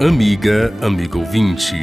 Amiga, amigo ouvinte,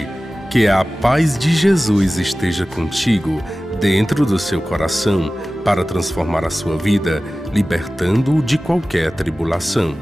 que a paz de Jesus esteja contigo, dentro do seu coração, para transformar a sua vida, libertando-o de qualquer tribulação.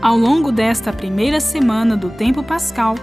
Ao longo desta primeira semana do tempo pascal,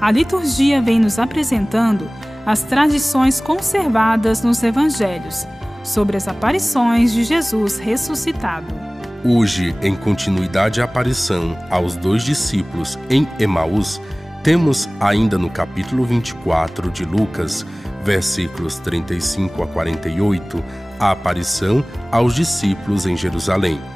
a liturgia vem nos apresentando as tradições conservadas nos evangelhos sobre as aparições de Jesus ressuscitado. Hoje, em continuidade à aparição aos dois discípulos em Emaús, temos ainda no capítulo 24 de Lucas, versículos 35 a 48, a aparição aos discípulos em Jerusalém.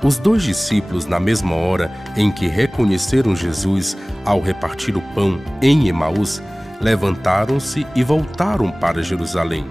Os dois discípulos, na mesma hora em que reconheceram Jesus ao repartir o pão em Emaús, levantaram-se e voltaram para Jerusalém.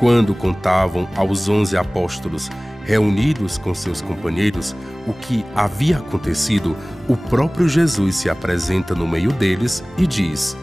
Quando contavam aos onze apóstolos reunidos com seus companheiros o que havia acontecido, o próprio Jesus se apresenta no meio deles e diz: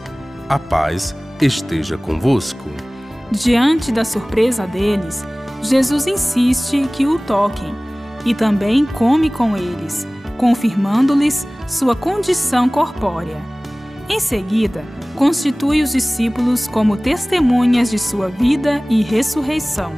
A paz esteja convosco. Diante da surpresa deles, Jesus insiste que o toquem e também come com eles, confirmando-lhes sua condição corpórea. Em seguida, constitui os discípulos como testemunhas de sua vida e ressurreição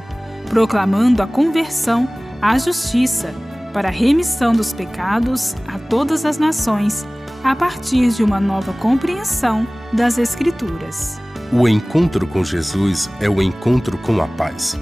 proclamando a conversão à justiça para a remissão dos pecados a todas as nações, a partir de uma nova compreensão das Escrituras. O encontro com Jesus é o encontro com a paz.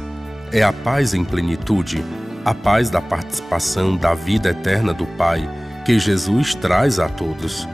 É a paz em plenitude, a paz da participação da vida eterna do Pai que Jesus traz a todos.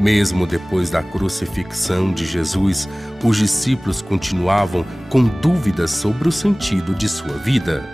Mesmo depois da crucifixão de Jesus, os discípulos continuavam com dúvidas sobre o sentido de sua vida.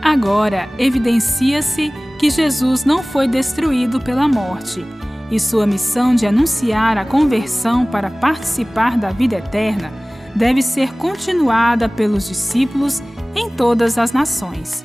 Agora evidencia-se que Jesus não foi destruído pela morte e sua missão de anunciar a conversão para participar da vida eterna deve ser continuada pelos discípulos em todas as nações.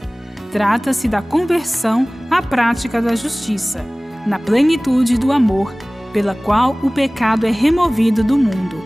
Trata-se da conversão à prática da justiça, na plenitude do amor pela qual o pecado é removido do mundo.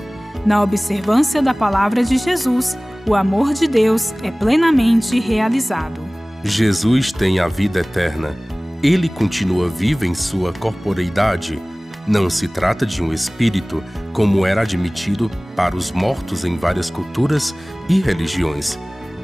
Na observância da palavra de Jesus, o amor de Deus é plenamente realizado. Jesus tem a vida eterna. Ele continua vivo em sua corporeidade. Não se trata de um espírito, como era admitido para os mortos em várias culturas e religiões.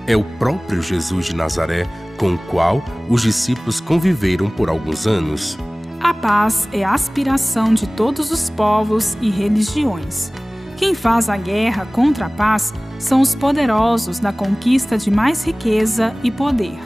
É o próprio Jesus de Nazaré com o qual os discípulos conviveram por alguns anos. A paz é a aspiração de todos os povos e religiões. Quem faz a guerra contra a paz são os poderosos na conquista de mais riqueza e poder.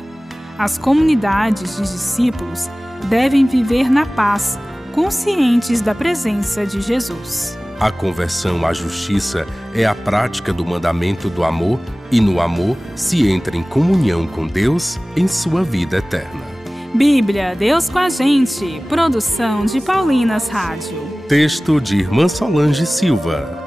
As comunidades de discípulos devem viver na paz, conscientes da presença de Jesus. A conversão à justiça é a prática do mandamento do amor, e no amor se entra em comunhão com Deus em sua vida eterna. Bíblia, Deus com a gente. Produção de Paulinas Rádio. Texto de Irmã Solange Silva.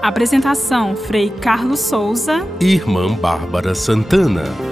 Apresentação: Frei Carlos Souza e Irmã Bárbara Santana.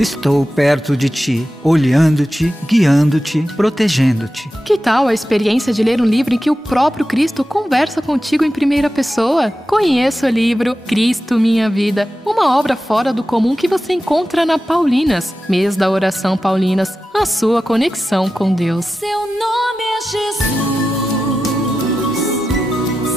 Estou perto de ti, olhando-te, guiando-te, protegendo-te. Que tal a experiência de ler um livro em que o próprio Cristo conversa contigo em primeira pessoa? Conheça o livro Cristo Minha Vida, uma obra fora do comum que você encontra na Paulinas, mês da oração Paulinas, a sua conexão com Deus. Seu nome é Jesus.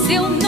Seu nome